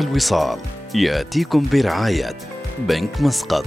الوصال يأتيكم برعاية بنك مسقط.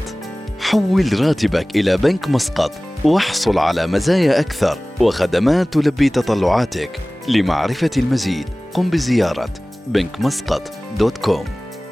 حول راتبك إلى بنك مسقط واحصل على مزايا أكثر وخدمات تلبي تطلعاتك. لمعرفة المزيد قم بزيارة بنك مسقط دوت كوم.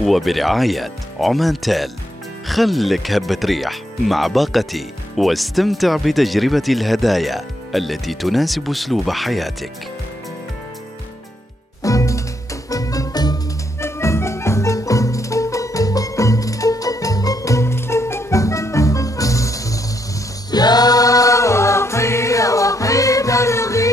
وبرعاية عمان تيل. خلك هبة ريح مع باقتي واستمتع بتجربة الهدايا التي تناسب أسلوب حياتك.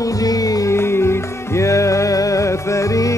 الغيب يا فريد.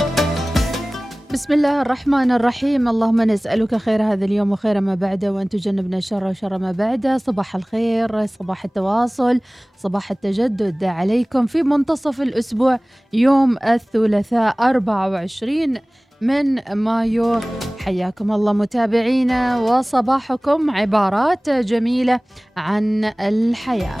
الرحمن الرحيم. اللهم نسألك خير هذا اليوم وخير ما بعده وأن تجنبنا شر وشر ما بعده. صباح الخير صباح التواصل صباح التجدد عليكم في منتصف الأسبوع يوم الثلاثاء 24 من مايو. حياكم الله متابعينا وصباحكم عبارات جميلة عن الحياة.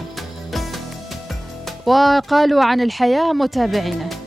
وقالوا عن الحياة متابعينا.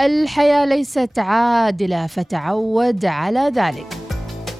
الحياة ليست عادلة فتعود على ذلك.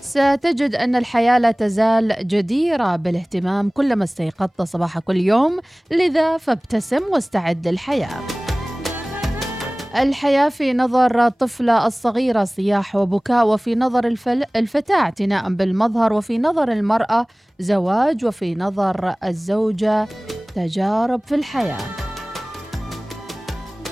ستجد أن الحياة لا تزال جديرة بالاهتمام كلما استيقظت صباح كل يوم. لذا فابتسم واستعد للحياة. الحياة في نظر الطفلة الصغيرة صياح وبكاء وفي نظر. الفتاة اعتناء بالمظهر وفي نظر المرأة زواج وفي نظر الزوجة تجارب في الحياة.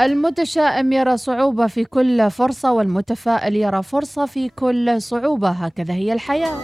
المتشائم يرى صعوبة في كل فرصة والمتفائل يرى فرصة في كل صعوبة. هكذا هي الحياة.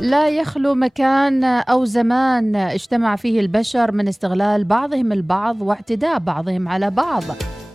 لا يخلو مكان أو زمان اجتمع فيه البشر من استغلال بعضهم البعض واعتداء بعضهم على بعض.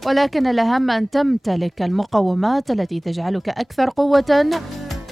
ولكن الأهم أن تمتلك المقومات التي تجعلك أكثر قوة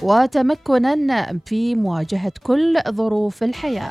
وتمكنا في مواجهة كل ظروف الحياة.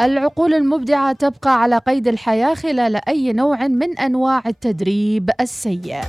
العقول المبدعة تبقى على قيد الحياة خلال أي نوع من أنواع التدريب السيء.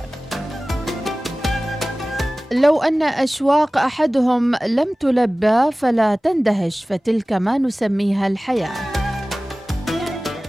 لو أن أشواق أحدهم لم تلبى فلا تندهش فتلك ما نسميها الحياة.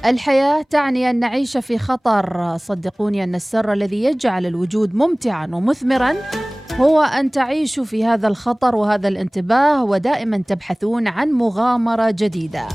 الحياة تعني أن نعيش في خطر صدقوني أن السر الذي يجعل الوجود ممتعا ومثمرا هو أن تعيشوا في هذا الخطر وهذا الانتباه ودائما تبحثون عن مغامرة جديدة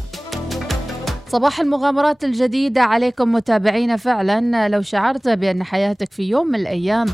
صباح المغامرات الجديدة عليكم متابعينا فعلا. لو شعرت بأن حياتك في يوم من الأيام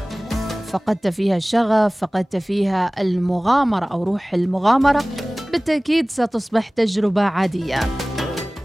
فقدت فيها الشغف فقدت فيها المغامرة أو روح المغامرة بالتأكيد ستصبح تجربة عادية.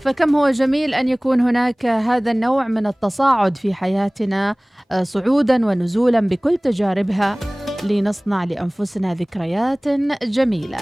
فكم هو جميل أن يكون هناك هذا النوع من التصاعد في حياتنا آه، صعودا ونزولا بكل تجاربها لنصنع لأنفسنا ذكريات جميلة.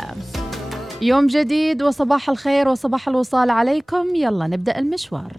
يوم جديد وصباح الخير وصباح الوصال عليكم. يلا نبدأ المشوار.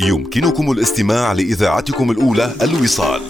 يمكنكم الاستماع لإذاعتكم الأولى الوصال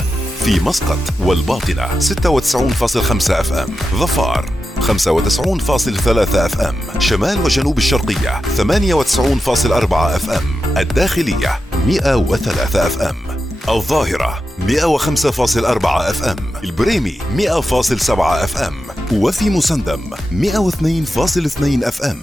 في مسقط والباطنة 96.5 FM ظفار 95.3 FM شمال وجنوب الشرقية 98.4 FM الداخلية 103 أف أم. الظاهرة 105.4 أف أم البريمي 100.7 أف أم وفي مسندم 102.2 أف أم.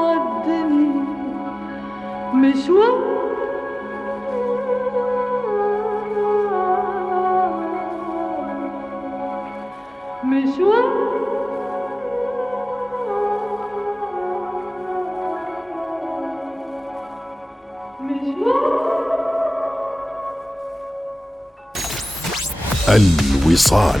الوصال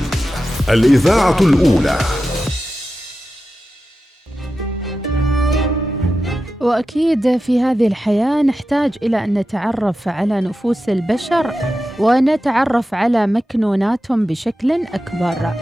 الإذاعة الأولى وأكيد في هذه الحياة نحتاج إلى أن نتعرف على نفوس البشر ونتعرف على مكنوناتهم بشكل أكبر.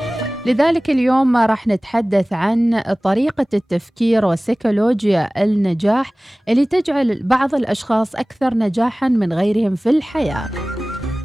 لذلك اليوم راح نتحدث عن طريقة التفكير وسيكولوجيا النجاح اللي تجعل بعض الأشخاص أكثر نجاحا من غيرهم في الحياة.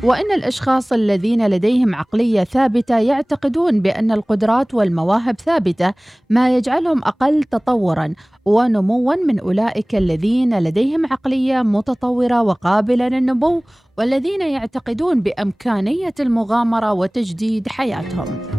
وإن الأشخاص الذين لديهم عقلية ثابتة يعتقدون بأن القدرات والمواهب ثابتة ما يجعلهم أقل تطورا ونموا من أولئك الذين لديهم عقلية متطورة وقابلة للنمو والذين يعتقدون بأمكانية المغامرة وتجديد حياتهم.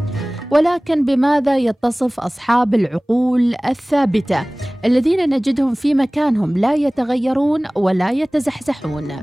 ولكن بماذا يتصف أصحاب العقول الثابتة الذين نجدهم في مكانهم لا يتغيرون ولا يتزحزحون؟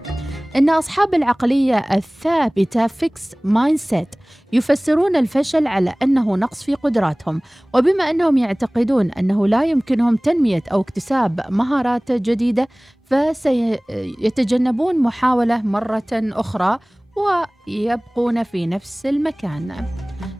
إن أصحاب العقلية الثابتة fixed mindset يفسرون الفشل على أنه نقص في قدراتهم وبما أنهم يعتقدون أنه لا يمكنهم تنمية أو اكتساب مهارات جديدة فسيتجنبون محاولة مرة أخرى ويبقون في نفس المكان.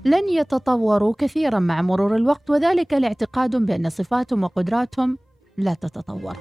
لن يتطوروا كثيرا مع مرور الوقت وذلك لاعتقادهم بأن صفاتهم وقدراتهم لا تتطور.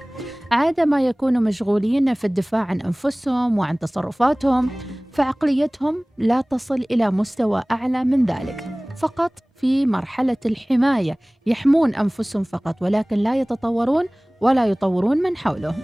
عادة ما يكونوا مشغولين في الدفاع عن أنفسهم وعن تصرفاتهم فعقليتهم لا تصل إلى مستوى أعلى من ذلك. فقط في مرحلة الحماية يحمون أنفسهم فقط ولكن لا يتطورون ولا يطورون من حولهم.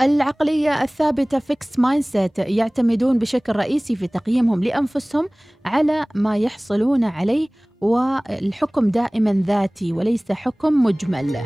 العقلية الثابتة fixed mind يعتمدون بشكل رئيسي في تقييمهم لأنفسهم على ما يحصلون عليه والحكم دائما ذاتي وليس حكم مجمل.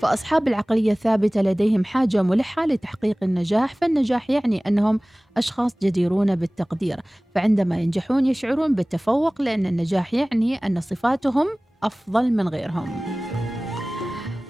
فأصحاب العقلية الثابتة لديهم حاجة ملحة لتحقيق النجاح فالنجاح يعني أنهم أشخاص جديرون بالتقدير فعندما ينجحون يشعرون بالتفوق لأن النجاح يعني أن صفاتهم أفضل من غيرهم.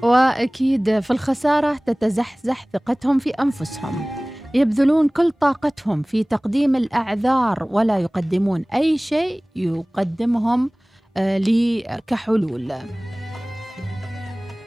وأكيد في الخسارة تتزحزح ثقتهم في أنفسهم. يبذلون كل طاقتهم في تقديم الأعذار ولا يقدمون أي شيء يقدمهم آه، لي كحلول.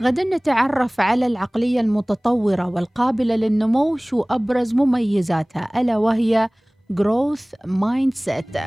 غدا نتعرف على العقلية المتطورة والقابلة للنمو شو أبرز مميزاتها ألا وهي growth mindset.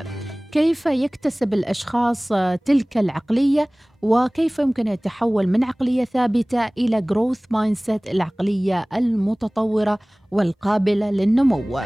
كيف يكتسب الأشخاص تلك العقلية؟ وكيف يمكن يتحول من عقلية ثابتة إلى growth mindset العقلية المتطورة والقابلة للنمو.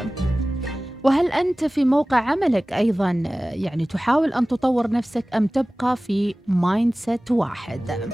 وهل أنت في موقع عملك أيضا يعني تحاول أن تطور نفسك أم تبقى في mindset واحد؟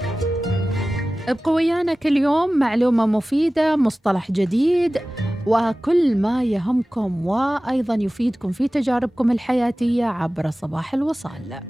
ابقوا ويانا كل يوم معلومة مفيدة مصطلح جديد. وكل ما يهمكم وأيضا يفيدكم في تجاربكم الحياتية عبر صباح الوصال.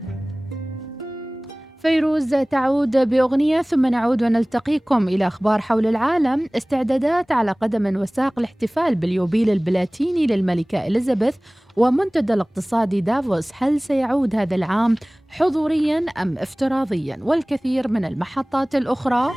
فيروز تعود بأغنية ثم نعود ونلتقيكم إلى أخبار حول العالم. استعدادات على قدم وساق الاحتفال باليوبيل البلاتيني للملكة إليزابيث ومنتدى الاقتصادي دافوس. هل سيعود هذا العام حضوريا أم افتراضيا؟ والكثير من المحطات الأخرى.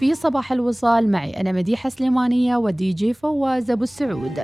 في صباح الوصال. معي أنا مديحة سليمانية ودي جي فواز أبو السعود.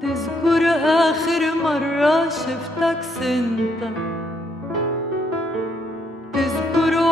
تذكر آخر مرة شفتك سنتا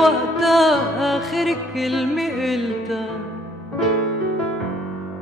وقتها آخر كلمة قلتها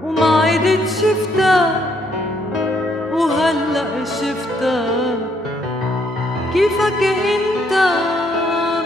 وما عدت شفتها وهلأ شفتها كيفك إنت؟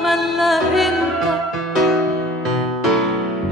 ملا إنت؟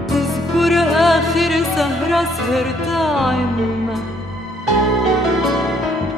تذكر آخر سهرة سهرتها عنا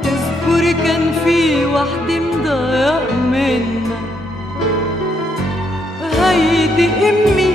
تذكر كان في وحدة مضايق منا هيدي أمي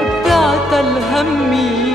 بتعتل همي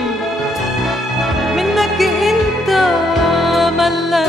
منك أنت ملا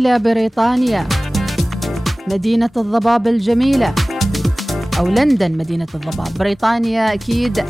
إلى بريطانيا. مدينة الضباب الجميلة. أو لندن مدينة الضباب. بريطانيا أكيد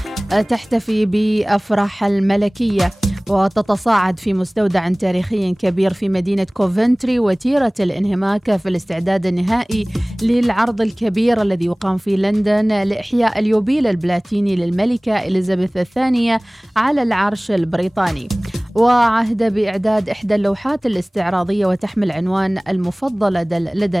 آه، تحتفي بأفراح الملكية. وتتصاعد في مستودع تاريخي كبير في مدينة كوفنتري وتيرة الانهماك في الاستعداد النهائي للعرض الكبير الذي يقام في لندن لإحياء اليوبيل البلاتيني للملكة إليزابيث الثانية على العرش البريطاني. وعهد بإعداد إحدى اللوحات الاستعراضية وتحمل عنوان المفضل لدى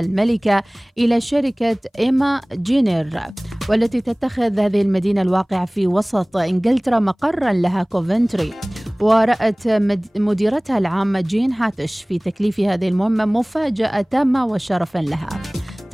الملكة إلى شركة إيما جينير والتي تتخذ هذه المدينة الواقعة في وسط إنجلترا مقرا لها كوفنتري. ورأت مد- مديرتها العامة جين هاتش في تكليف هذه المهمة مفاجأة تامة وشرفا لها.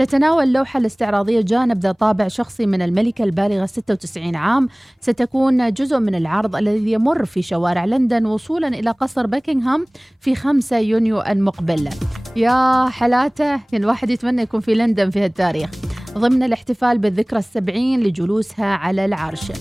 تتناول اللوحة الاستعراضية جانب ذا طابع شخصي من الملكة البالغة 96 عام. ستكون جزء من العرض الذي يمر في شوارع لندن وصولا إلى قصر بكنغهام في 5 يونيو المقبل. يا حلاته الواحد يتمنى يكون في لندن في هالتاريخ. ضمن الاحتفال بالذكرى السبعين لجلوسها على العرش.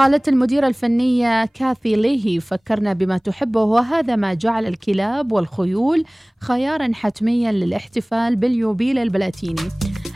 قالت المديرة الفنية كاثي ليهي فكرنا بما تحبه وهذا ما جعل الكلاب والخيول خيارا حتميا للاحتفال باليوبيل البلاتيني.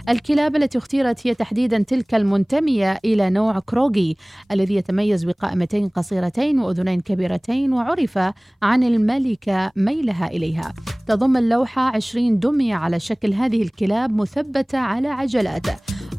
الكلاب التي اختيرت هي تحديدا تلك المنتمية إلى نوع كروغي الذي يتميز بقائمتين قصيرتين وأذنين كبيرتين وعرف عن الملكة ميلها إليها. تضم اللوحة 20 دمية على شكل هذه الكلاب مثبتة على عجلات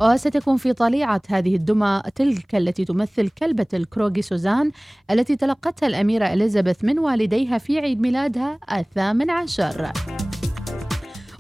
وستكون في طليعة هذه الدمى تلك التي تمثل كلبة الكروغي سوزان التي تلقتها الأميرة إليزابيث من والديها في عيد ميلادها الثامن عشر.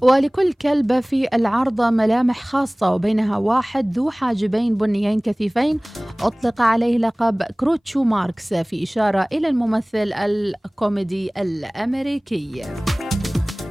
ولكل كلبة في العرض ملامح خاصة وبينها واحد ذو حاجبين بنيين كثيفين. أطلق عليه لقب جروتشو ماركس في إشارة إلى الممثل الكوميدي الأمريكي.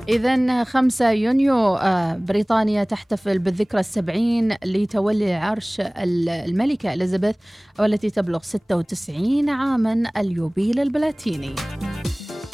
إذا 5 يونيو آه، بريطانيا تحتفل بالذكرى السبعين لتولي عرش ال- الملكة إليزابيث والتي تبلغ 96 عاما اليوبيل البلاتيني.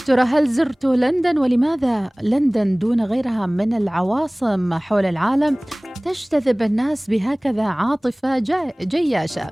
ترى هل زرت لندن؟ ولماذا لندن دون غيرها من العواصم حول العالم تجتذب الناس بهكذا عاطفة جياشة؟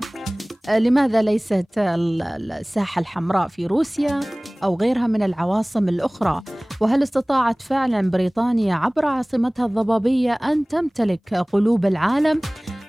لماذا ليست ال- ال- الساحة الحمراء في روسيا أو غيرها من العواصم الأخرى؟ وهل استطاعت فعلا بريطانيا عبر عاصمتها الضبابية أن تمتلك قلوب العالم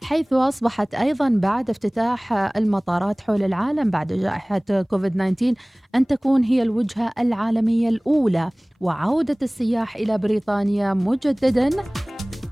حيث أصبحت أيضا بعد افتتاح المطارات حول العالم بعد جائحة كوفيد 19 أن تكون هي الوجهة العالمية الأولى وعودة السياح إلى بريطانيا مجددا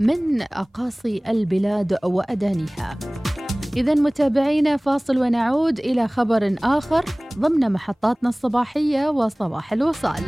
من أقاصي البلاد وأدانيها. إذا متابعينا فاصل ونعود إلى خبر آخر ضمن محطاتنا الصباحية وصباح الوصال.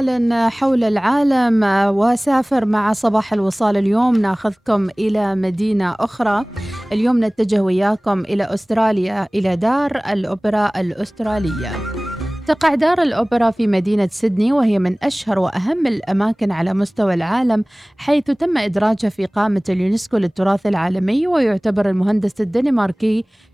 ترحال حول العالم وسافر مع صباح الوصال اليوم. ناخذكم إلى مدينة أخرى. اليوم نتجه وياكم إلى أستراليا إلى دار الأوبرا الأسترالية. تقع دار الأوبرا في مدينة سيدني وهي من أشهر وأهم الأماكن على مستوى العالم حيث تم إدراجها في قائمة اليونسكو للتراث العالمي ويعتبر المهندس الدنماركي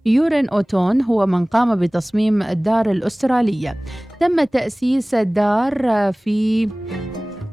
يورين أوتون هو من قام بتصميم الدار الأسترالية. تم تأسيس الدار في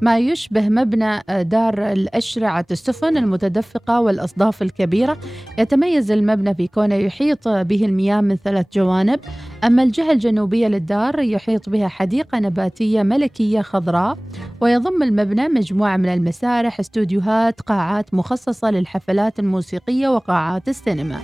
ما يشبه مبنى دار الأشرعة السفن المتدفقة والأصداف الكبيرة. يتميز المبنى في كونه يحيط به المياه من ثلاث جوانب. أما الجهة الجنوبية للدار يحيط بها حديقة نباتية ملكية خضراء. ويضم المبنى مجموعة من المسارح استوديوهات قاعات مخصصة للحفلات الموسيقية وقاعات السينما.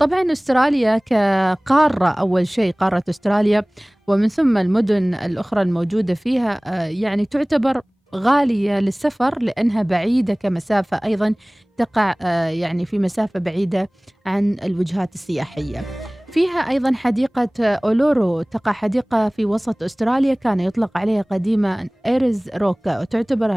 طبعا أستراليا كقارة أول شيء قارة أستراليا. ومن ثم المدن الأخرى الموجودة فيها آه، يعني تعتبر غالية للسفر لأنها بعيدة كمسافة أيضا تقع آه، يعني في مسافة بعيدة عن الوجهات السياحية. فيها أيضا حديقة أولورو. تقع حديقة في وسط أستراليا. كان يطلق عليها قديما إيرز روكا وتعتبر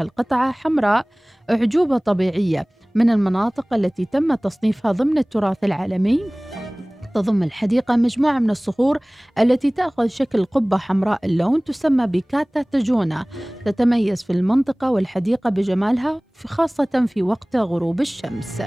القطعة حمراء أعجوبة طبيعية من المناطق التي تم تصنيفها ضمن التراث العالمي. تضم الحديقة مجموعة من الصخور التي تأخذ شكل قبة حمراء اللون تسمى بكاتا تجونا. تتميز في المنطقة والحديقة بجمالها خاصة في وقت غروب الشمس.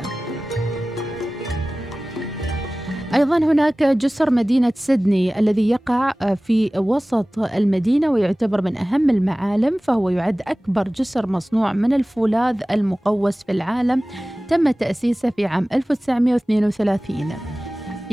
أيضا هناك جسر مدينة سيدني الذي يقع في وسط المدينة ويعتبر من أهم المعالم فهو يعد أكبر جسر مصنوع من الفولاذ المقوس في العالم. تم تأسيسه في عام 1932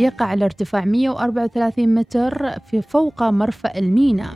يقع على ارتفاع 134 متر في فوق مرفأ المينا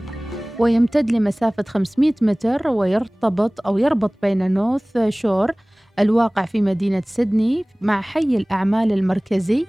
ويمتد لمسافة 500 متر ويرتبط أو يربط بين نوث شور الواقع في مدينة سيدني مع حي الأعمال المركزي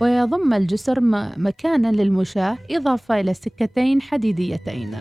ويضم الجسر مكانا للمشاة إضافة إلى سكتين حديديتين.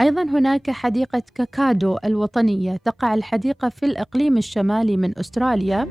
أيضا هناك حديقة كاكادو الوطنية تقع الحديقة في الإقليم الشمالي من أستراليا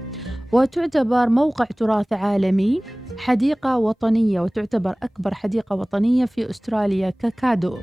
وتعتبر موقع تراث عالمي حديقة وطنية وتعتبر أكبر حديقة وطنية في أستراليا كاكادو.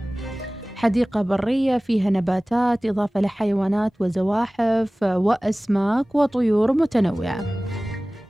حديقة برية فيها نباتات إضافة لحيوانات وزواحف وأسماك وطيور متنوعة.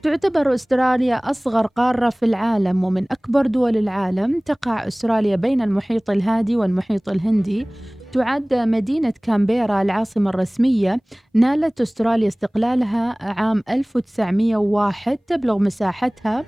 تعتبر أستراليا أصغر قارة في العالم ومن أكبر دول العالم. تقع أستراليا بين المحيط الهادي والمحيط الهندي. تعد مدينة كامبيرا العاصمة الرسمية. نالت أستراليا استقلالها عام 1901 تبلغ مساحتها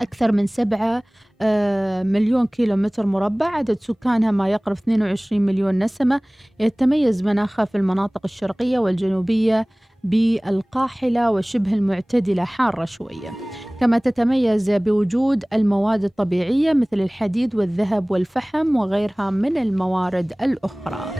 أكثر من سبعة آه، مليون كيلو متر مربع. عدد سكانها ما يقرب 22 مليون نسمة. يتميز مناخها في المناطق الشرقية والجنوبية بالقاحلة وشبه المعتدلة حارة شوية. كما تتميز بوجود المواد الطبيعية مثل الحديد والذهب والفحم وغيرها من الموارد الأخرى.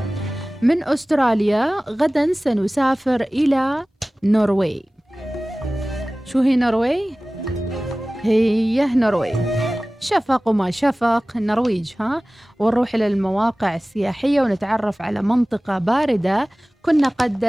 من أستراليا غدا سنسافر إلى نرويج شو هي نرويج؟ هي نرويج. شفق وما شفق النرويج ها؟ ونروح إلى المواقع السياحية ونتعرف على منطقة باردة. كنا قد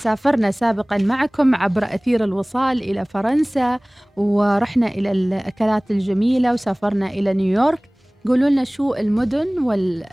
سافرنا سابقا معكم عبر أثير الوصال إلى فرنسا ورحنا إلى الأكلات الجميلة وسافرنا إلى نيويورك. قولوا لنا شو المدن وال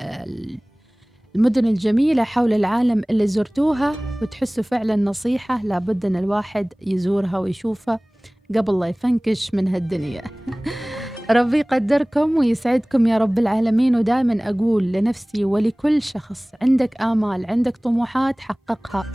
المدن الجميلة حول العالم اللي زرتوها وتحسوا فعلا نصيحة لابد أن الواحد يزورها ويشوفها. قبل لا يفنكش من هالدنيا. ربي يقدركم ويسعدكم يا رب العالمين ودائما أقول لنفسي ولكل شخص عندك آمال عندك طموحات حققها.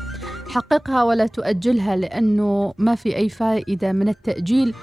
حققها ولا تؤجلها لأنه ما في أي فائدة من التأجيل.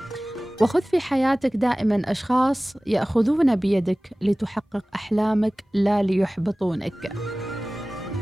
وخذ في حياتك دائما أشخاص يأخذون بيدك لتحقق أحلامك لا ليحبطونك.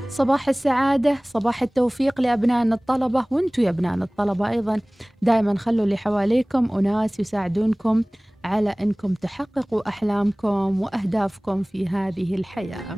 صباح السعادة صباح التوفيق لأبنائنا الطلبة وأنتم يا أبنائنا الطلبة أيضا. دائما خلوا اللي حواليكم أناس يساعدونكم على أنكم تحققوا أحلامكم وأهدافكم في هذه الحياة.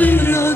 be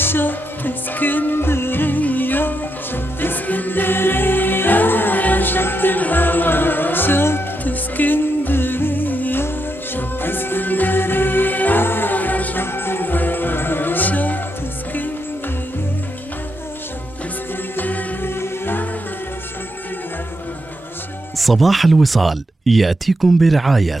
صباح الوصال يأتيكم برعاية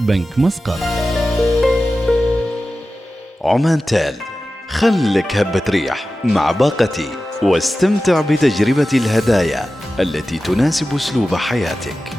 بنك مسقط. عمان تال خلك هبة ريح مع باقتي واستمتع بتجربة الهدايا التي تناسب أسلوب حياتك.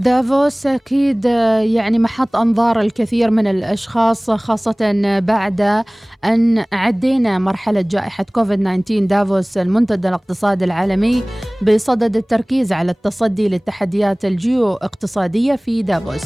دافوس أكيد يعني محط أنظار الكثير من الأشخاص خاصة بعد أن عدينا مرحلة جائحة كوفيد 19 دافوس المنتدى الاقتصادي العالمي بصدد التركيز على التصدي للتحديات الجيو اقتصادية في دافوس.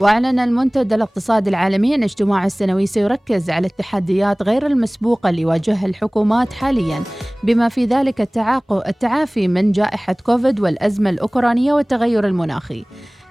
وأعلن المنتدى الاقتصادي العالمي أن اجتماعه السنوي سيركز على التحديات غير المسبوقة اللي يواجهها الحكومات حاليا بما في ذلك التعافي من جائحة كوفيد والأزمة الأوكرانية والتغير المناخي.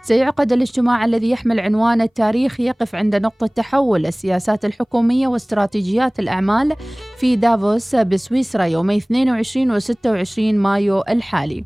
سيعقد الاجتماع الذي يحمل عنوان التاريخ يقف عند نقطة تحول السياسات الحكومية واستراتيجيات الأعمال في دافوس بسويسرا يومي 22 و 26 مايو الحالي.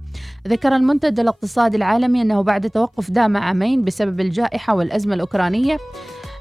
ذكر المنتدى الاقتصادي العالمي أنه بعد توقف دام عامين بسبب الجائحة والأزمة الأوكرانية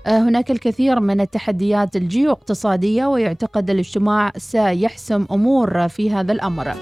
هناك الكثير من التحديات الجيو اقتصادية ويعتقد الاجتماع سيحسم أمور في هذا الأمر.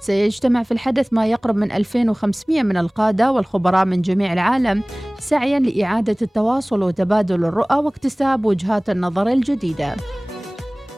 سيجتمع في الحدث ما يقرب من 2500 من القادة والخبراء من جميع العالم سعيا لإعادة التواصل وتبادل الرؤى واكتساب وجهات النظر الجديدة.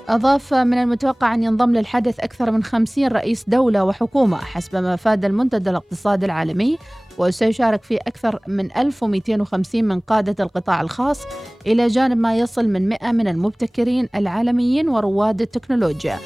أضاف من المتوقع أن ينضم للحدث أكثر من 50 رئيس دولة وحكومة حسب ما أفاد المنتدى الاقتصادي العالمي وسيشارك فيه أكثر من 1250 من قادة القطاع الخاص إلى جانب ما يصل من 100 من المبتكرين العالميين ورواد التكنولوجيا.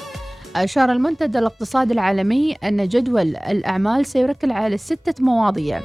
أشار المنتدى الاقتصادي العالمي أن جدول الأعمال سيركز على ستة مواضيع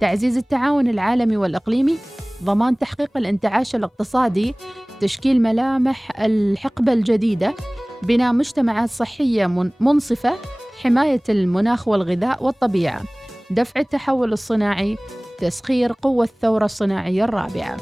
تعزيز التعاون العالمي والإقليمي ضمان تحقيق الانتعاش الاقتصادي تشكيل ملامح الحقبة الجديدة بناء مجتمعات صحية من- منصفة حماية المناخ والغذاء والطبيعة. دفع التحول الصناعي تسخير قوة الثورة الصناعية الرابعة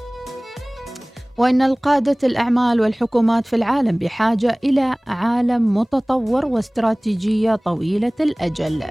وإن القادة الأعمال والحكومات في العالم بحاجة إلى عالم متطور واستراتيجية طويلة الأجل.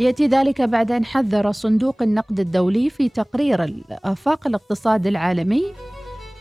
يأتي ذلك بعد أن حذر صندوق النقد الدولي في تقرير الآفاق الاقتصاد العالمي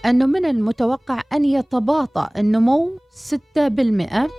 أنه من المتوقع أن يتباطأ النمو 6%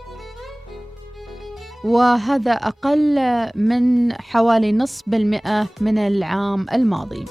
وهذا أقل من حوالي نصف بالمئة من العام الماضي.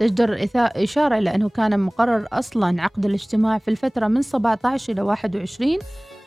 تجدر إشارة إلى أنه كان مقرر أصلا عقد الاجتماع في الفترة من 17 إلى 21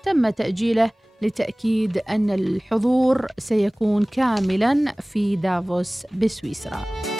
تم تأجيله لتأكيد أن الحضور سيكون كاملا في دافوس بسويسرا.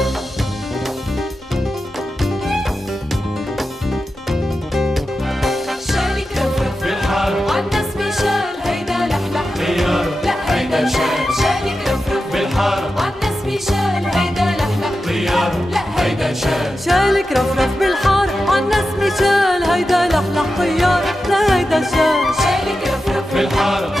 بك رفرف بالحار عالناس مشال هيدا لحلح طيار لا هيدا شالك رفرف بالحار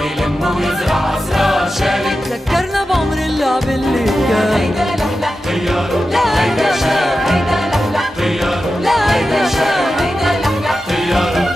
ويلم ويزرع أزرار شالك ذكرنا بعمر اللعب اللي كان. هيدا لحلح طياره لا هيدا شاب هيدا لحلح طياره لا هيدا شاب هيدا لحلح طياره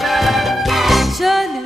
شالك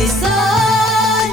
الوصال.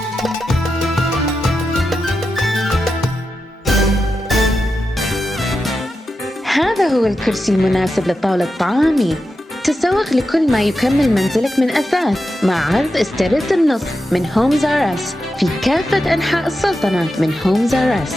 هذا هو الكرسي المناسب لطاولة طعامي تسوق لكل ما يكمل منزلك من أثاث مع عرض استرد النص من Homes R Us في كافة أنحاء السلطنة من Homes R Us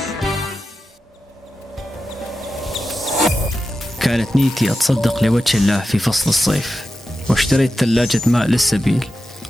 كانت نيتي أتصدق لوجه الله في فصل الصيف واشتريت ثلاجة ماء للسبيل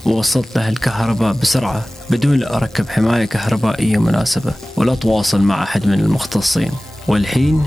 ووصلت لها الكهرباء بسرعة بدون لا أركب حماية كهربائية مناسبة ولا أتواصل مع أحد من المختصين والحين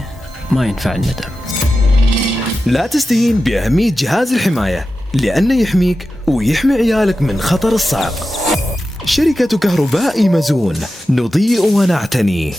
ما ينفع الندم. لا تستهين بأهمية جهاز الحماية لأنه يحميك ويحمي عيالك من خطر الصعق شركة كهرباء إيمازون نضيء ونعتني.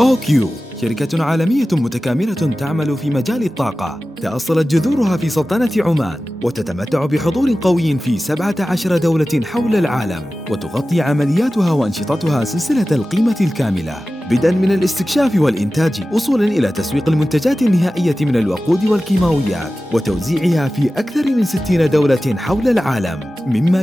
أوكيو. شركة عالمية متكاملة تعمل في مجال الطاقة. تأصلت جذورها في سلطنة عمان وتتمتع بحضور قوي في 17 دولة حول العالم وتغطي عملياتها وأنشطتها سلسلة القيمة الكاملة. بدءا من الاستكشاف والإنتاج وصولا إلى تسويق المنتجات النهائية من الوقود والكيماويات وتوزيعها في أكثر من 60 دولة حول العالم. مما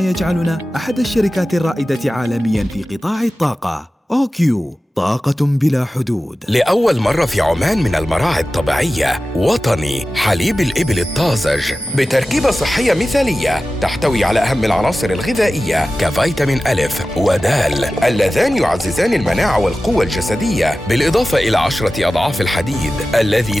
يجعلنا أحد الشركات الرائدة عالميا في قطاع الطاقة OQ. طاقة بلا حدود. لأول مرة في عمان من المراعي الطبيعية وطني حليب الإبل الطازج بتركيبة صحية مثالية تحتوي على أهم العناصر الغذائية كفيتامين ألف ودال اللذان يعززان المناعة والقوة الجسدية بالإضافة إلى عشرة أضعاف الحديد الذي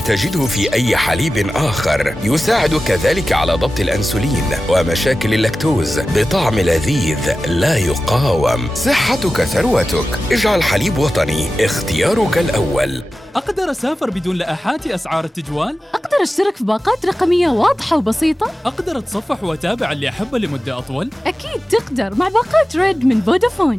تجده في أي حليب آخر يساعد كذلك على ضبط الأنسولين ومشاكل اللاكتوز بطعم لذيذ لا يقاوم. صحتك ثروتك. اجعل حليب وطني اختيارك الأول أقدر أسافر بدون لائحات أسعار التجوال؟ أقدر أشترك في باقات رقمية واضحة وبسيطة؟ أقدر أتصفح وأتابع اللي أحبه لمدة أطول؟ أكيد تقدر مع باقات ريد من فودافون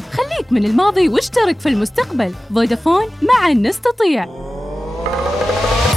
خليك من الماضي واشترك في المستقبل فودافون معا نستطيع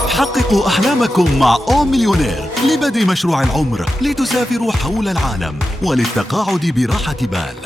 حققوا أحلامكم مع أو مليونير لبدء مشروع العمر لتسافروا حول العالم وللتقاعد براحة بال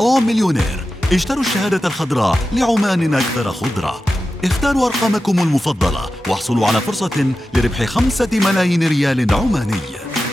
O Millionaire اشتروا الشهادة الخضراء لعمان أكثر خضرة. اختاروا أرقامكم المفضلة واحصلوا على فرصة لربح خمسة ملايين ريال عماني.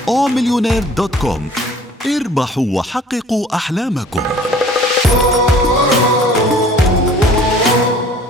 O Millionaire dot com اربحوا وحققوا أحلامكم.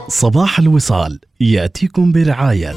صباح الوصال يأتيكم برعاية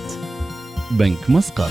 بنك مسقط.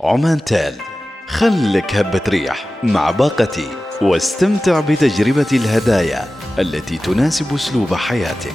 عمان تال خلك هبة ريح مع باقتي واستمتع بتجربة الهدايا التي تناسب أسلوب حياتك.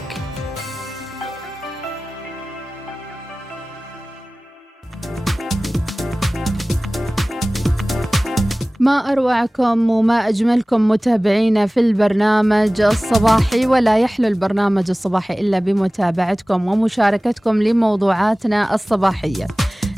ما أروعكم وما أجملكم متابعينا في البرنامج الصباحي ولا يحلو البرنامج الصباحي إلا بمتابعتكم ومشاركتكم لموضوعاتنا الصباحية.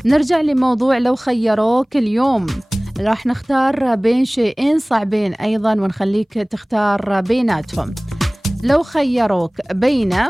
نرجع لموضوع لو خيروك اليوم. راح نختار بين شيئين صعبين أيضا ونخليك تختار بيناتهم. لو خيروك بين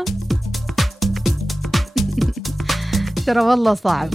ترى والله صعب.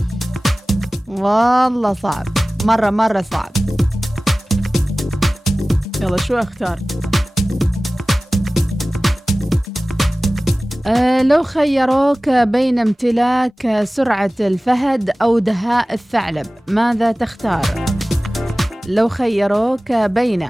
والله صعب. مرة مرة صعب. يلا شو أختار؟ أه لو خيروك بين امتلاك سرعة الفهد أو دهاء الثعلب ماذا تختار؟ لو خيروك بين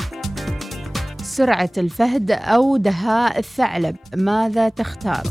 سرعة الفهد أو دهاء الثعلب ماذا تختار؟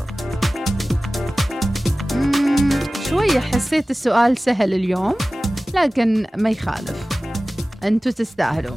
شوية حسيت السؤال سهل اليوم لكن ما يخالف. أنتوا تستاهلوا.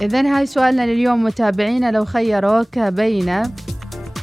إذا هاي سؤالنا لليوم متابعينا لو خيروك بين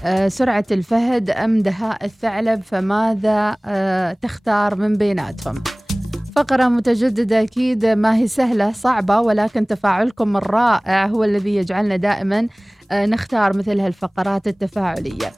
آه، سرعة الفهد أم دهاء الثعلب فماذا آه، تختار من بيناتهم؟ فقرة متجددة أكيد ما هي سهلة صعبة ولكن تفاعلكم الرائع هو الذي يجعلنا دائما آه، نختار مثل هالفقرات التفاعلية.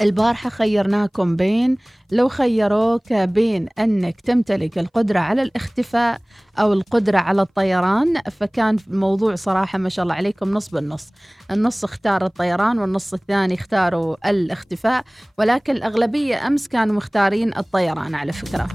البارحة خيرناكم بين لو خيروك بين أنك تمتلك القدرة على الاختفاء أو القدرة على الطيران فكان الموضوع صراحة ما شاء الله عليكم نص بالنص النص اختار الطيران والنص الثاني اختاروا الاختفاء ولكن الأغلبية أمس كانوا مختارين الطيران على فكرة.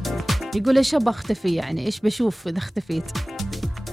يقول إيش أبغى أختفي يعني؟ إيش بشوف إذا اختفيت؟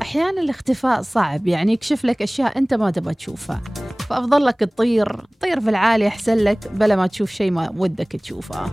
أحيانا الاختفاء صعب يعني يكشف لك أشياء أنت ما تبغى تشوفها. فأفضل لك تطير طير في العالي احسن لك بلا ما تشوف شيء ما ودك تشوفه.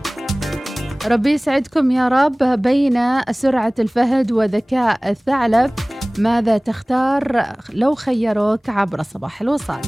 ربي يسعدكم يا رب بين سرعة الفهد وذكاء الثعلب. ماذا تختار؟ لو خيروك عبر صباح الوصال.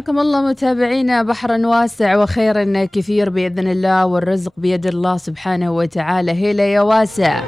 حياكم الله متابعينا. بحر واسع وخير كثير بإذن الله والرزق بيد الله سبحانه وتعالى. هيلا يا واسع.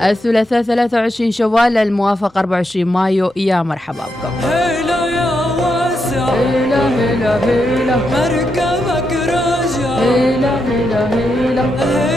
الثلاثاء 23 شوال الموافق 24 مايو. يا مرحبا بكم. هيلا يا واسع. هيلا هيلا هيلا. مركبك راجع. هيلا هيلا. هيلا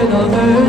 another.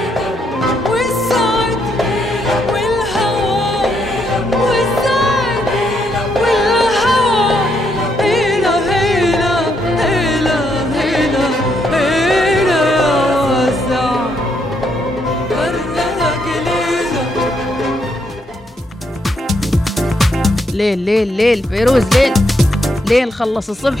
ليل خلص الصبح.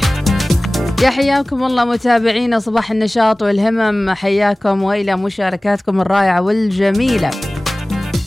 يا حياكم الله متابعينا صباح النشاط والهمم. حياكم وإلى مشاركاتكم الرائعة والجميلة.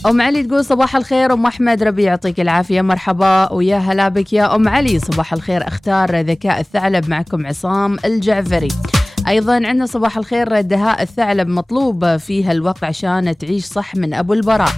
أم علي تقول صباح الخير أم أحمد ربي يعطيك العافية. مرحبا. ويا هلا بك يا أم علي. صباح الخير. أختار ذكاء الثعلب معكم عصام الجعفري. أيضا عندنا صباح الخير. دهاء الثعلب مطلوب فيها الوقت عشان تعيش صح من أبو البراء.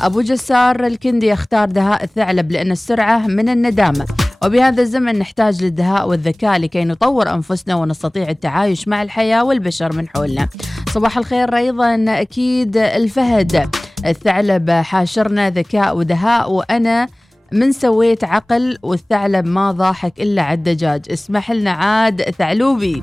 أبو جسار الكندي اختار دهاء الثعلب لأن السرعة من الندامة. وبهذا الزمن نحتاج للدهاء والذكاء لكي نطور أنفسنا ونستطيع التعايش مع الحياة والبشر من حولنا. صباح الخير أيضا أكيد الفهد الثعلب حاشرنا ذكاء ودهاء وأنا من سويت عقل والثعلب ما ضاحك إلا على الدجاج. اسمح لنا عاد ثعلوبي.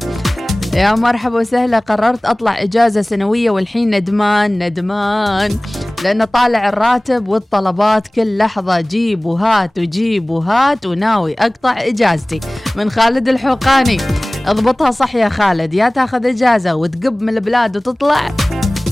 يا مرحبا وسهلا قررت أطلع إجازة سنوية والحين ندمان ندمان. لأنه طالع الراتب والطلبات كل لحظة جيب وهات وجيب وهات وناوي أقطع إجازتي من خالد الحوقاني. اضبطها صح يا خالد يا تاخذ إجازة وتقب من البلاد وتطلع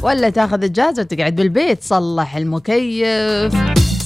ولا تاخذ إجازة وتقعد بالبيت. صلح المكيف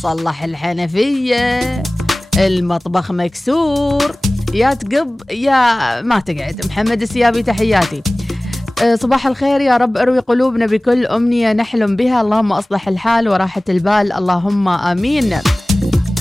صلح الحنفية المطبخ مكسور يا تقب يا ما تقعد. محمد السيابي تحياتي. صباح الخير يا رب اروي قلوبنا بكل أمنية. نحلم بها. اللهم أصلح الحال وراحة البال. اللهم آمين.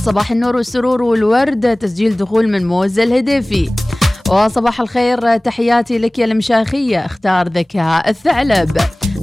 صباح النور والسرور والورد. تسجيل دخول من موزة الهديفي وصباح الخير. تحياتي لك يا المشايخية. اختار ذكاء الثعلب.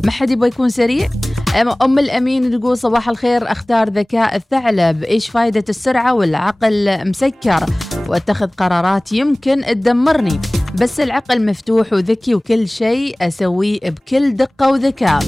ما حد يبغى يكون سريع؟ أم- أم الأمين تقول صباح الخير. اختار ذكاء الثعلب. إيش فايدة السرعة والعقل مسكر؟ واتخذ قرارات يمكن تدمرني. بس العقل مفتوح وذكي وكل شيء أسويه بكل دقة وذكاء.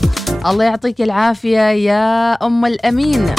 الله يعطيك العافية يا أم الأمين.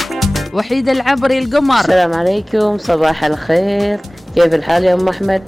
وحيد العبري القمر. السلام عليكم. صباح الخير. كيف الحال يا أم أحمد؟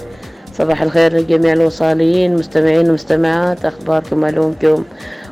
صباح الخير لجميع الوصاليين مستمعين ومستمعات أخباركم معلومكم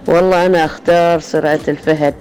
والله أنا أختار سرعة الفهد.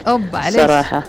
صراحة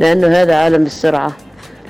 لأنه هذا عالم السرعة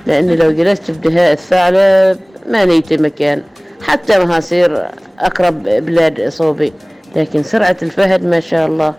لأني لو جلست بدهاء الثعلب ما نيتي مكان حتى ما هصير أقرب بلاد صوبي لكن سرعة الفهد ما شاء الله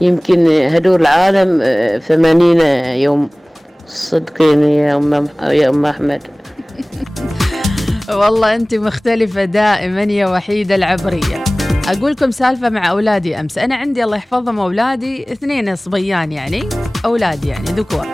يمكن هدور العالم آه، ثمانين يوم صدقيني يا أم يا أم أحمد والله أنت مختلفة دائما يا وحيدة العبرية. أقول لكم سالفة مع أولادي أمس. أنا عندي الله يحفظهم أولادي اثنين صبيان يعني أولاد يعني ذكور.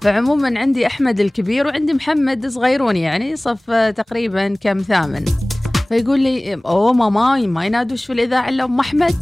فعموما عندي أحمد الكبير وعندي محمد صغيرون يعني صف تقريبا كم ثامن. فيقول لي أوه ماما ما ينادوش في الإذاعة إلا أم أحمد؟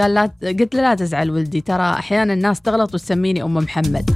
قال لا قلت له لا تزعل ولدي ترى أحيانا الناس تغلط وتسميني أم محمد.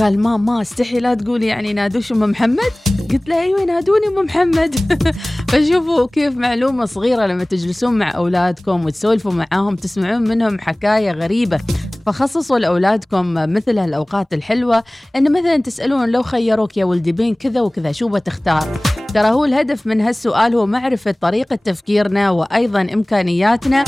قال ما ما استحي لا تقولي يعني ينادوش أم محمد؟ قلت له أيوه ينادوني أم محمد. فشوفوا كيف معلومة صغيرة لما تجلسون مع أولادكم وتسولفوا معاهم تسمعون منهم حكاية غريبة. فخصصوا لأولادكم مثل هالاوقات الحلوة إن مثلا تسألون لو خيروك يا ولدي بين كذا وكذا شو بتختار؟ ترى هو الهدف من هالسؤال هو معرفة طريقة تفكيرنا وأيضا إمكانياتنا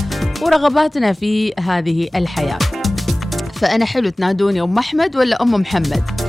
ورغباتنا في هذه الحياة. فأنا حلو تنادوني أم أحمد ولا أم محمد؟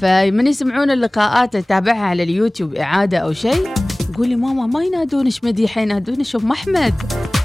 فمن يسمعون اللقاءات اتابعها على اليوتيوب إعادة أو شيء؟ يقول لي ماما ما ينادونش مديحة ينادونش أم أحمد؟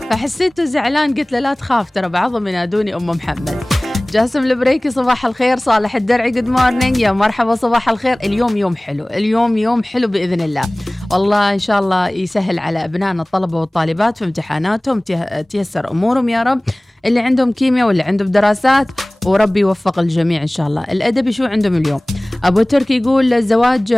فحسيته زعلان قلت له لا تخاف ترى بعضهم ينادوني أم محمد. جاسم البريكي صباح الخير صالح الدرعي good morning يا مرحبا صباح الخير. اليوم يوم حلو اليوم يوم حلو بإذن الله. والله إن شاء الله يسهل على أبنائنا الطلبة والطالبات في امتحاناتهم ته- تيسر أمورهم يا رب. اللي عندهم كيمياء واللي عندهم دراسات وربي يوفق الجميع إن شاء الله. الادبي شو عندهم اليوم؟ أبو تركي يقول الزواج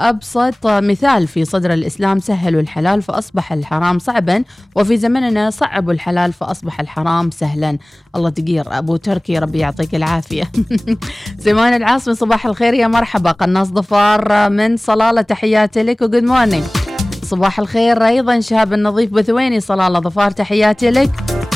أبسط مثال في صدر الإسلام سهلوا الحلال فأصبح الحرام صعبا وفي زمننا صعبوا الحلال فأصبح الحرام سهلا. الله تقير أبو تركي ربي يعطيك العافية. سيمان العاصمي صباح الخير يا مرحبا. قناص ظفار من صلالة تحياتي لك وجود مورنينج. صباح الخير أيضا شهاب النظيف بثويني صلالة ظفار تحياتي لك.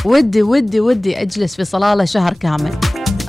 ودي ودي ودي أجلس في صلالة شهر كامل.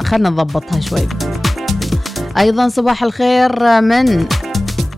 خلنا نضبطها شوي. أيضا صباح الخير من؟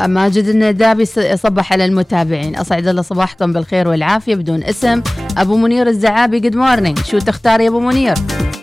ماجد الندابي صبح على المتابعين. أسعد الله صباحكم بالخير والعافية بدون اسم. أبو منير الزعابي good morning شو تختار يا أبو منير؟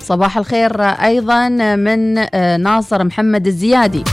صباح الخير أيضا من آه، ناصر محمد الزيادي.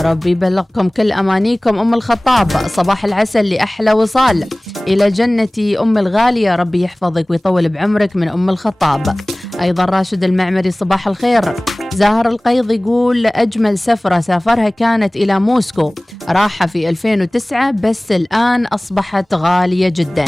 ربي يبلغكم كل أمانيكم. أم الخطاب صباح العسل لأحلى وصال. إلى جنتي أم الغالية ربي يحفظك ويطول بعمرك من أم الخطاب. أيضا راشد المعمري صباح الخير. زاهر القيض يقول أجمل سفرة سافرها كانت إلى موسكو. راحة في 2009 بس الآن أصبحت غالية جدا.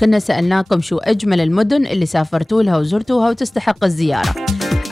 كنا سألناكم شو أجمل المدن اللي سافرتوا لها وزرتوها وتستحق الزيارة.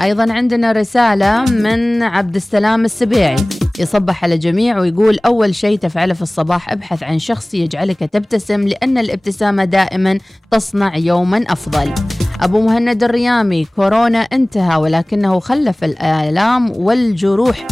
أيضا عندنا رسالة من عبد السلام السبيعي. يصبح على الجميع ويقول أول شيء تفعله في الصباح أبحث عن شخص يجعلك تبتسم لأن الابتسامة دائما تصنع يوما أفضل. أبو مهند الريامي كورونا انتهى ولكنه خلف الالام والجروح.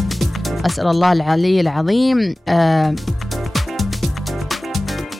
أسأل الله العلي العظيم آه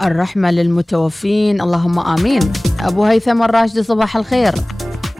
الرحمة للمتوفين. اللهم آمين. أبو هيثم الراشدي صباح الخير.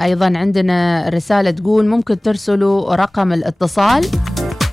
أيضا عندنا رسالة تقول ممكن ترسلوا رقم الاتصال؟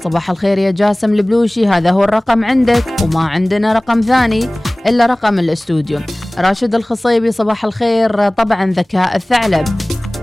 صباح الخير يا جاسم البلوشي هذا هو الرقم عندك وما عندنا رقم ثاني. إلا رقم الاستوديو. راشد الخصيبي صباح الخير. طبعا ذكاء الثعلب.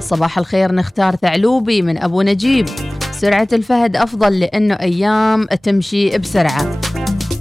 صباح الخير نختار ثعلوبي من أبو نجيب. سرعة الفهد أفضل لأنه أيام تمشي بسرعة.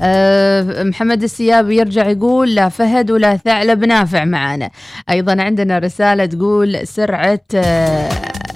أه محمد السيابي يرجع يقول لا فهد ولا ثعلب نافع معانا. أيضا عندنا رسالة تقول سرعة أه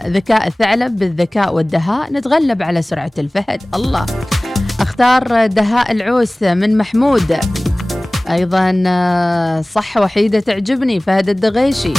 ذكاء الثعلب بالذكاء والدهاء. نتغلب على سرعة الفهد. الله. أختار دهاء العوس من محمود. أيضا أه صح وحيدة تعجبني فهد الدغيشي.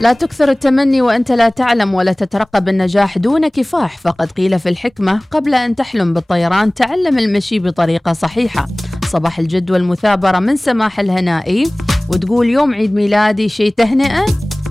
لا تكثر التمني وأنت لا تعلم ولا تترقب النجاح دون كفاح. فقد قيل في الحكمة قبل أن تحلم بالطيران تعلم المشي بطريقة صحيحة. صباح الجد والمثابرة من سماح الهنائي. وتقول يوم عيد ميلادي شيء تهنئة؟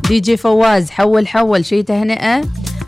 دي جي فواز حول حول شيء تهنئة؟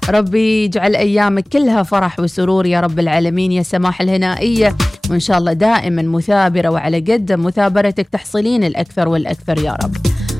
ربي يجعل أيامك كلها فرح وسرور يا رب العالمين. يا سماح الهنائية وإن شاء الله دائما مثابرة وعلى قد مثابرتك تحصلين الأكثر والأكثر يا رب.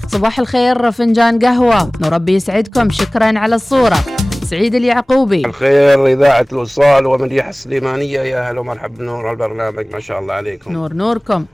صباح الخير فنجان قهوة وربي يسعدكم. شكرا على الصورة. سعيد اليعقوبي. الخير إذاعة الوصال ومديح السليمانية. يا هلا ومرحبا. نور البرنامج ما شاء الله عليكم. نور نوركم.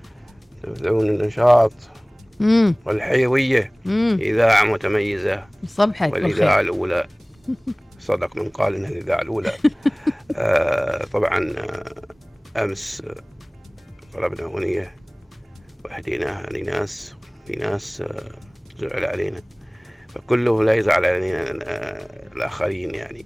تبدأون النشاط والحيوية. إذاعة متميزة. صبحك والإذاعة الأولى. صدق من قال إنها الإذاعة الأولى. آه طبعا آه أمس آه، طلبنا أغنية وأهديناها لناس في ناس آه زعل علينا. فكله لا يزعل علينا الآخرين يعني.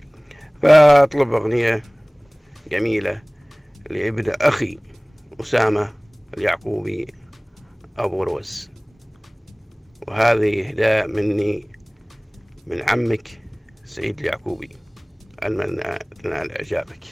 فأطلب أغنية جميلة لابن أخي أسامة اليعقوبي أبو روس وهذه إهداء مني من عمك سعيد اليعقوبي. أتمنى تنال إعجابك.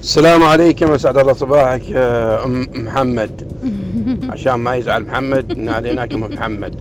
السلام عليكم وسعد الله صباحك يا أم محمد. عشان ما يزعل محمد ناديناك أم محمد.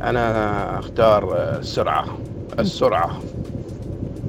أنا أختار السرعة السرعة.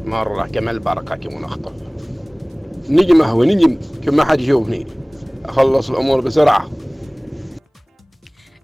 مرة كما البركة كما نخطف نجم هو نجم كم ما حد يشوفني. أخلص الأمور بسرعة.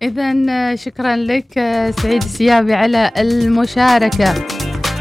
إذا شكرا لك آه، سعيد السيابي على المشاركة.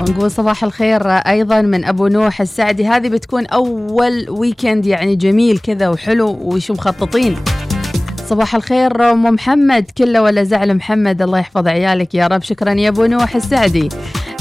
ونقول صباح الخير أيضا من أبو نوح السعدي. هذه بتكون أول ويكند يعني جميل كذا وحلو وشو مخططين؟ صباح الخير أم محمد كله ولا زعل محمد؟ الله يحفظ عيالك يا رب. شكرا يا أبو نوح السعدي.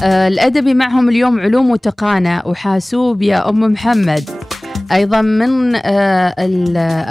آه الأدبي معهم اليوم علوم وتقانة وحاسوب يا أم محمد. أيضا من آه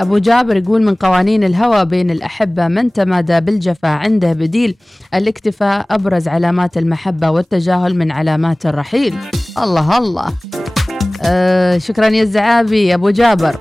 أبو جابر يقول من قوانين الهوى بين الأحبة من تمادى بالجفا عنده بديل الاكتفاء أبرز علامات المحبة والتجاهل من علامات الرحيل. الله الله. آه شكرا يا الزعابي يا أبو جابر.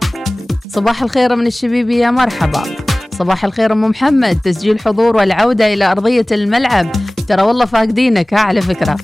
صباح الخير من الشبيبي يا مرحبا. صباح الخير أم محمد تسجيل حضور والعودة إلى أرضية الملعب. ترى والله فاقدينك ها على فكرة.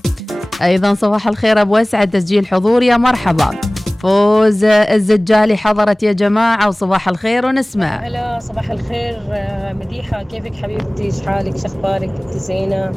أيضا صباح الخير أبو أسعد تسجيل حضور يا مرحبا. فوز الزجالي. حضرت يا جماعة وصباح الخير ونسمع. هلا صباح الخير آه، مديحة. كيفك حبيبتي؟ إيش حالك؟ إيش أخبارك؟ أنت زينة؟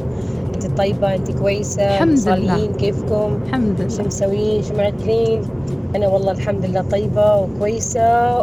أنت طيبة؟ أنت كويسة؟ الحمد لله. كيفكم؟ الحمد لله. شو مسويين شو معدلين أنا والله الحمد لله طيبة وكويسة.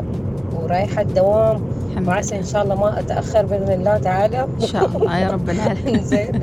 ورايحة الدوام. وعسى إن شاء الله ما أتأخر بإذن الله تعالى. إن شاء الله يا رب العالمين. زين.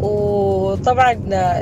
وطبعا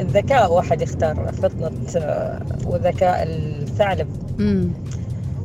الذكاء واحد يختار فطنة آه، وذكاء الثعلب. امم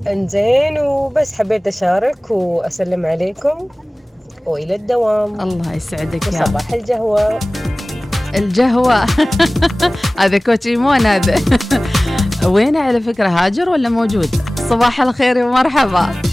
إنزين وبس حبيت أشارك وأسلم عليكم وإلى الدوام. الله يسعدك يا وصباح القهوه الجهوة. هذا كوتشيمون هذا. وين على فكرة هاجر ولا موجود؟ صباح الخير ومرحبا.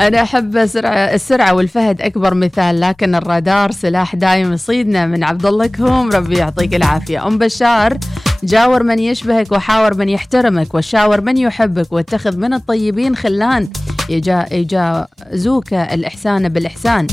أنا أحب سرعة السرعة والفهد أكبر مثال لكن الرادار سلاح دايم يصيدنا من عبد الله كهوم. ربي يعطيك العافية. أم بشار جاور من يشبهك وحاور من يحترمك وشاور من يحبك واتخذ من الطيبين خلان يجا يجازوك الإحسان بالإحسان.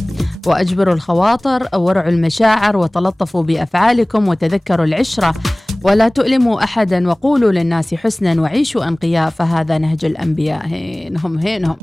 وأجبروا الخواطر ورعوا المشاعر وتلطفوا بأفعالكم وتذكروا العشرة. ولا تؤلموا أحدا وقولوا للناس حسنا وعيشوا أنقياء فهذا نهج الأنبياء. هينهم هينهم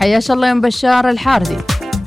حياش الله يوم بشار الحارثي.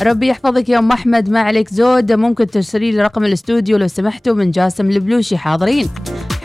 ربي يحفظك يا أم أحمد ما عليك زود. ممكن ترسلي لي رقم الاستوديو لو سمحتوا من جاسم البلوشي. حاضرين؟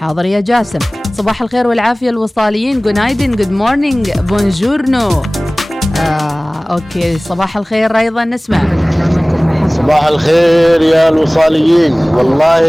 حاضر يا جاسم. صباح الخير والعافية الوصاليين. günaydın good morning buongiorno آه okay. صباح الخير أيضا. نسمع. صباح الخير يا الوصاليين. والله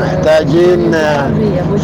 محتاجين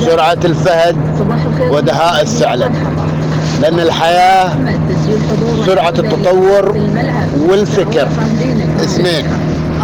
سرعة الفهد ودهاء الثعلب لأن الحياة سرعة التطور والفكر. اثنين.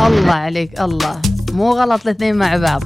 الله عليك الله. مو غلط الاثنين مع بعض.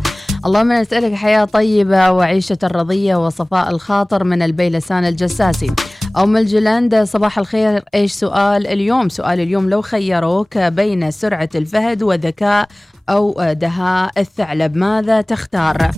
اللهم نسألك حياة طيبة وعيشة رضية وصفاء الخاطر من البيلسان الجساسي. أم الجلندة صباح الخير. إيش سؤال اليوم؟ سؤال اليوم لو خيروك بين سرعة الفهد وذكاء أو دهاء الثعلب ماذا تختار؟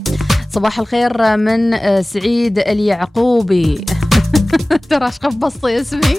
صباح الخير من سعيد اليعقوبي. ترى إيش خبصتي اسمي.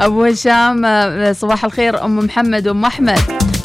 أبو هشام صباح الخير أم محمد وام أحمد.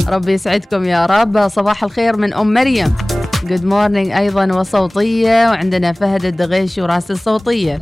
ربي يسعدكم يا رب. صباح الخير من أم مريم. good morning أيضا وصوتية. وعندنا فهد الدغيشي وراس الصوتية.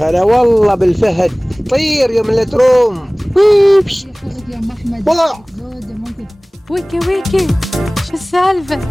هلا والله بالفهد. طير يا ملة روم والله. ويكي ويكي. شو السالفة؟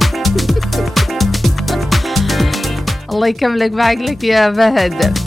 الله يكملك بعقلك يا فهد.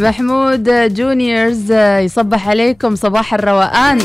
محمود جونيورز يصبح عليكم صباح الروقان.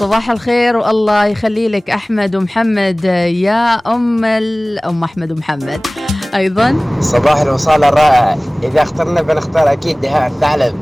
صباح الخير والله يخلي لك أحمد ومحمد. يا أم أم أحمد ومحمد. أيضا. صباح الوصال الرائع. إذا اخترنا بنختار أكيد دهاء الثعلب.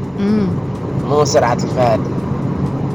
مو سرعة الفهد.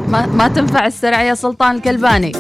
ما, ما تنفع السرعة يا سلطان الكلباني.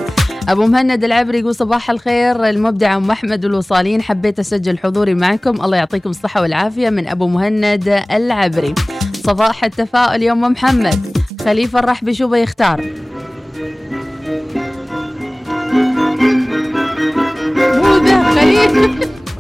أبو مهند العبري يقول صباح الخير. المبدع أم أحمد والوصالين حبيت أسجل حضوري معكم. الله يعطيكم الصحة والعافية من أبو مهند العبري. صباح التفاؤل يا أم محمد. خليفة الرحبي شو بيختار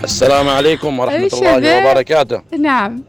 السلام عليكم ورحمة الله؟ وبركاته. نعم.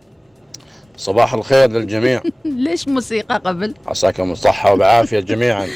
صباح الخير للجميع. ليش موسيقى قبل؟ عساكم الصحة وبعافية جميعا.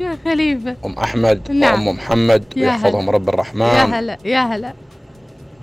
يا خليفة أم أحمد نعم. وأم محمد يا ويحفظهم رب يا الرحمن هلا يا هلا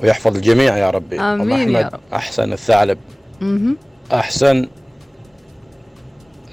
ويحفظ الجميع يا ربي آمين أم يا أحمد رب. أحسن الثعلب مهم. أحسن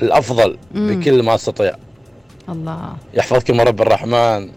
الأفضل مم. بكل ما أستطيع الله يحفظكم رب الرحمن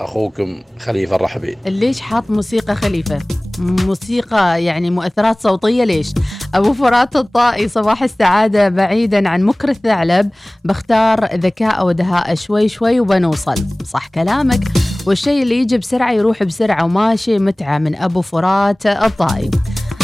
أخوكم خليفة الرحبي ليش حاط موسيقى خليفة؟ موسيقى يعني مؤثرات صوتية ليش؟ أبو فرات الطائي صباح السعادة بعيدا عن مكر الثعلب بختار ذكاء ودهاء شوي شوي وبنوصل. صح كلامك. والشيء اللي يجي بسرعة يروح بسرعة وماشي متعة من أبو فرات الطائي.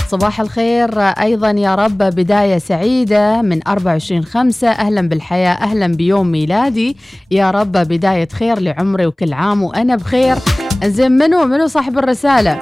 صباح الخير أيضا يا رب بداية سعيدة من 24 خمسة. أهلا بالحياة أهلا بيوم ميلادي. يا رب بداية خير لعمري وكل عام وأنا بخير. زين منو؟ منو صاحب الرسالة؟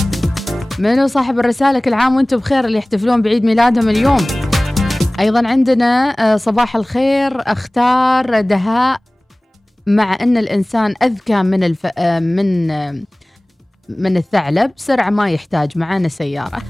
منو صاحب الرسالة كل عام وأنتم بخير اللي يحتفلون بعيد ميلادهم اليوم؟ أيضا عندنا آه، صباح الخير أختار دهاء. مع أن الإنسان أذكى من الف... آه، من آه، من الثعلب سرعة ما يحتاج معانا سيارة.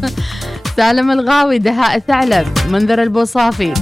سالم الغاوي دهاء الثعلب منذر البوصافي.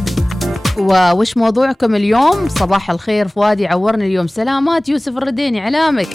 ووش موضوعكم اليوم؟ صباح الخير فؤاد يعورني اليوم. سلامات يوسف الرديني علامك.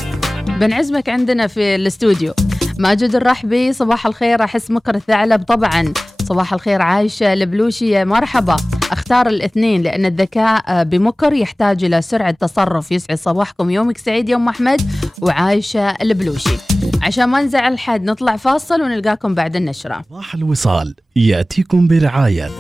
بنعزمك عندنا في الاستوديو. ماجد الرحبي صباح الخير أحس مكر الثعلب. طبعا صباح الخير عايشة البلوشيه مرحبا. أختار الاثنين لأن الذكاء بمكر يحتاج إلى سرعة تصرف. يسعد صباحكم. يومك سعيد يوم أحمد وعايشة البلوشي عشان ما نزعل حد نطلع فاصل ونلقاكم بعد النشرة. صباح الوصال. يأتيكم برعاية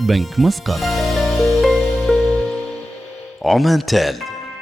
بنك مسقط. عمان تال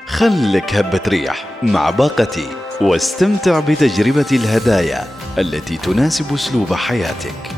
خلك هبة ريح مع باقتي واستمتع بتجربة الهدايا التي تناسب أسلوب حياتك.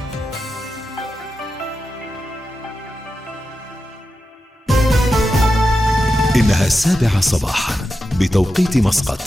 إنها السابعة صباحا بتوقيت مسقط.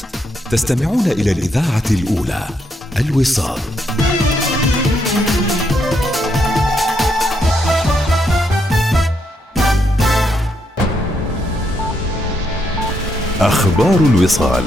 تستمعون إلى الإذاعة الأولى الوصال. أخبار الوصال.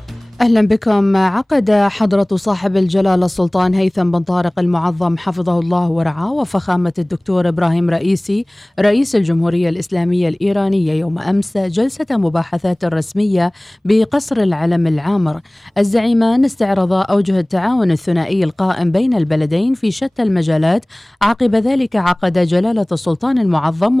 أهلا بكم. عقد حضرة صاحب الجلالة السلطان هيثم بن طارق المعظم حفظه الله ورعاه وفخامة الدكتور إبراهيم رئيسي رئيس الجمهورية الإسلامية الإيرانية يوم أمس جلسة مباحثات رسمية بقصر العلم العامر. الزعيمان استعرضا أوجه التعاون الثنائي القائم بين البلدين في شتى المجالات. عقب ذلك عقد جلالة السلطان المعظم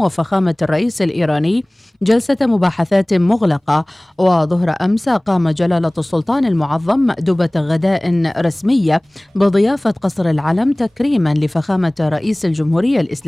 وفخامة الرئيس الإيراني جلسة مباحثات مغلقة وظهر أمس قام جلالة السلطان المعظم مأدبة غداء رسمية بضيافة قصر العلم تكريما لفخامة رئيس الجمهورية الإسلامية.